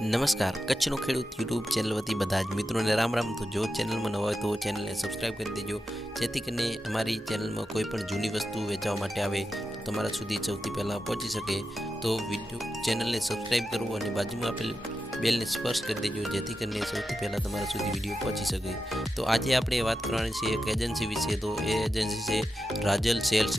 નમસ્કાર. કચ્છનો ખેડૂત યુટ્યુબ ચેનલ વતી બધા જ મિત્રોને રામ રામ. તો જો ચેનલમાં નવા હોય તો ચેનલને સબસ્ક્રાઈબ કરી દેજો. જેથી કરીને અમારી ચેનલમાં કોઈ પણ જૂની વસ્તુ વેચવા માટે આવે તો તમારા સુધી સૌથી પહેલાં પહોંચી શકે. તો વીડિયો ચેનલને સબસ્ક્રાઈબ કરવું અને બાજુમાં આપેલ બેલને સ્પર્શ કરી દેજો, જેથી કરીને સૌથી પહેલાં તમારા સુધી વીડિયો પહોંચી શકે. તો આજે આપણે વાત કરવાની છે એક એજન્સી વિશે. તો એ એજન્સી છે રાજલ સેલ્સ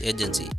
એજન્સી.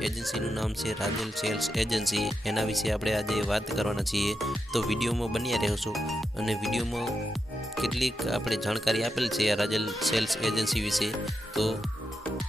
એજન્સીનું નામ છે રાજલ સેલ્સ એજન્સી. એના વિશે આપણે આજે વાત કરવાના છીએ. તો વિડીયોમાં બન્યા રહેશો. અને વિડીયોમાં કેટલીક આપણે જાણકારી આપેલ છે આ રાજલ સેલ્સ એજન્સી વિશે. તો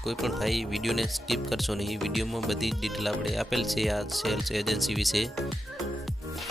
કોઈ પણ ભાઈ વિડીયોને સ્કીપ કરશો નહીં. વિડીયોમાં બધી ડિટેલ આપણે આપેલ છે આ સેલ્સ એજન્સી વિશે.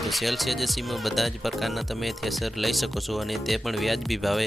તો સેલ્સ એજન્સીમાં બધા જ પ્રકારના તમે થેસર લઈ શકો છો અને તે પણ વ્યાજબી ભાવે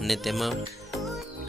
અને તેમાં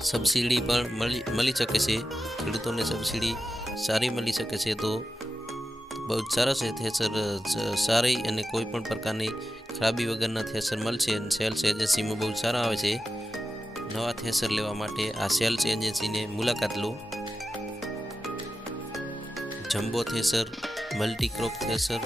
સબસિડી પણ મળી મળી શકે છે. ખેડૂતોને સબસિડી સારી મળી શકે છે તો બહુ જ સરસ છે થેસર સારી અને કોઈ પણ પ્રકારની ખરાબી વગરના થેસર મળશે અને સેલ્સ એજન્સીમાં બહુ સારા આવે છે. નવા થેસર લેવા માટે આ સેલ્સ એજન્સીને મુલાકાત લો. જમ્બો થેસર, મલ્ટીક્રોપ થેસર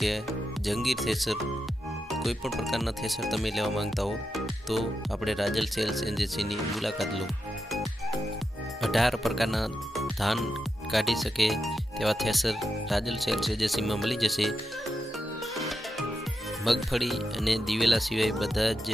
કે જંગીર થેસર કોઈ પણ પ્રકારના થેસર તમે લેવા માંગતા હો, તો આપણે રાજલ સેલ્સ એજન્સીની મુલાકાત લો. અઢાર પ્રકારના ધાન કાઢી શકે તેવા થેસર રાજલ સેલ્સ એજન્સીમાં મળી જશે. મગફળી અને દિવેલા સિવાય બધા જ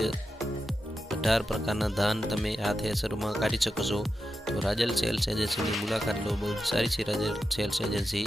અઢાર પ્રકારના ધાન તમે આ થેસરમાં કાઢી શકો છો. તો રાજલ સેલ્સ એજન્સીની મુલાકાત લો. બહુ સારી છે રાજલ સેલ્સ એજન્સી.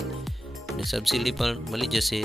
અને સબસિડી પણ મળી જશે.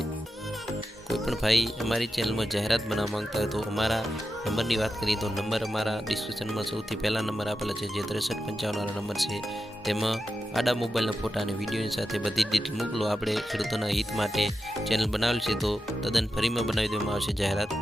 કોઈપણ ભાઈ અમારી ચેનલમાં જાહેરાત બનાવવા માંગતા હોય તો અમારા નંબરની વાત કરીએ તો નંબર અમારા ડિસ્ક્રિપ્શનમાં સૌથી પહેલા નંબર આપેલા છે, જે ત્રેસઠ પંચાવનવાળા નંબર છે. તેમાં આડા મોબાઈલના ફોટા અને વિડીયોની સાથે બધી ડિટેલ મોકલો. આપણે ખેડૂતોના હિત માટે ચેનલ બનાવેલ છે તો તદ્દન ફરીમાં બનાવી દેવામાં આવશે જાહેરાત.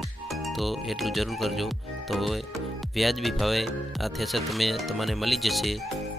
તો એટલું જરૂર કરજો. તો હવે વ્યાજબી ભાવે આ થેસર તમે, તમને મળી જશે.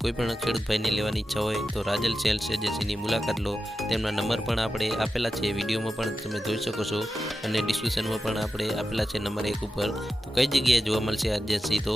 કોઈ પણ ખેડૂત ભાઈને લેવાની ઈચ્છા હોય તો રાજલ સેલ્સ એજન્સીની મુલાકાત લો. તેમના નંબર પણ આપણે આપેલા છે. વિડીયોમાં પણ તમે જોઈ શકો છો અને ડિસ્ક્રિપ્શનમાં પણ આપણે આપેલા છે નંબર એક ઉપર. તો કઈ જગ્યાએ જોવા મળશે એજન્સી? તો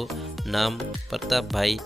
નામ, પ્રતાપભાઈ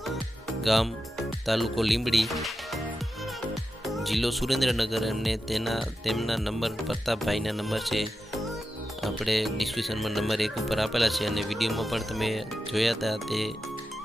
ગામ, તાલુકો લીંબડી, જિલ્લો સુરેન્દ્રનગર અને તેના, તેમના નંબર, પ્રતાપભાઈના નંબર છે. આપણે ડિસ્ક્રિપ્શનમાં નંબર એક ઉપર આપેલા છે અને વિડીયોમાં પણ તમે જોયા હતા તે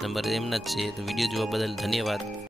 નંબર એમના જ છે. તો વીડિયો જોવા બદલ ધન્યવાદ.